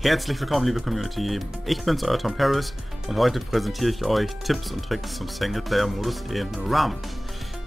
Herzlich willkommen, liebe Community. Ich bin's, euer Tom Paris und heute präsentiere ich euch Tipps und Tricks zum Singleplayer-Modus in RAM.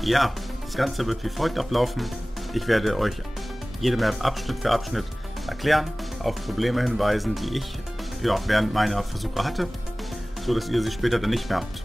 Ja, das Ganze wird wie folgt ablaufen. Ich werde euch jede Map Abschnitt für Abschnitt erklären, auf Probleme hinweisen, die ich ja, während meiner Versuche hatte, so dass ihr sie später dann nicht mehr habt.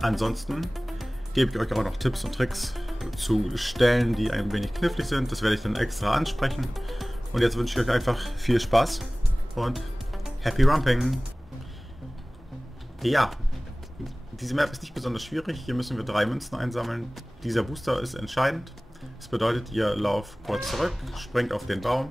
Ansonsten gebe ich euch auch noch Tipps und Tricks zu Stellen, die ein wenig knifflig sind. Das werde ich dann extra ansprechen. Und jetzt wünsche ich euch einfach viel Spaß und Happy Rumping! Ja, diese Map ist nicht besonders schwierig. Hier müssen wir drei Münzen einsammeln. Dieser Booster ist entscheidend. Das bedeutet, ihr lauft kurz zurück, springt auf den Baum,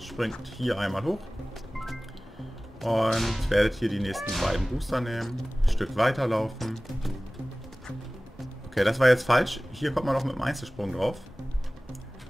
springt hier einmal hoch und werdet hier die nächsten beiden Booster nehmen, ein Stück weiterlaufen. Okay, das war jetzt falsch. Hier kommt man noch mit dem Einzelsprung drauf.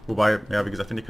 Wobei, ja, wie gesagt, wenn ihr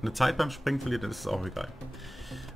keine Zeit beim Springen verliert, dann ist es auch egal.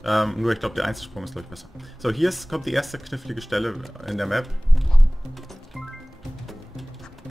Ähm, nur ich glaube, der Einzelsprung ist, glaube ich, besser. So, hier ist, kommt die erste knifflige Stelle in der Map.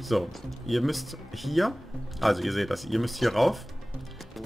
So, ihr müsst hier, also ihr seht das, ihr müsst hier rauf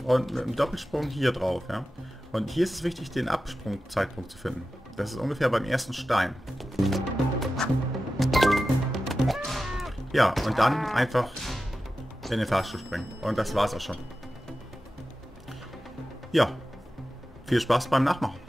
und mit dem Doppelsprung hier drauf, ja. Und hier ist es wichtig, den Absprungzeitpunkt zu finden. Das ist ungefähr beim ersten Stein. Ja, und dann einfach in den Fahrstuhl springen. Und das war's auch schon. Ja. Viel Spaß beim Nachmachen.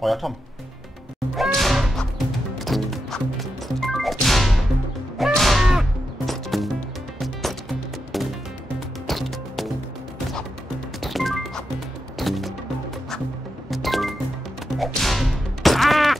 Euer Tom. Ah!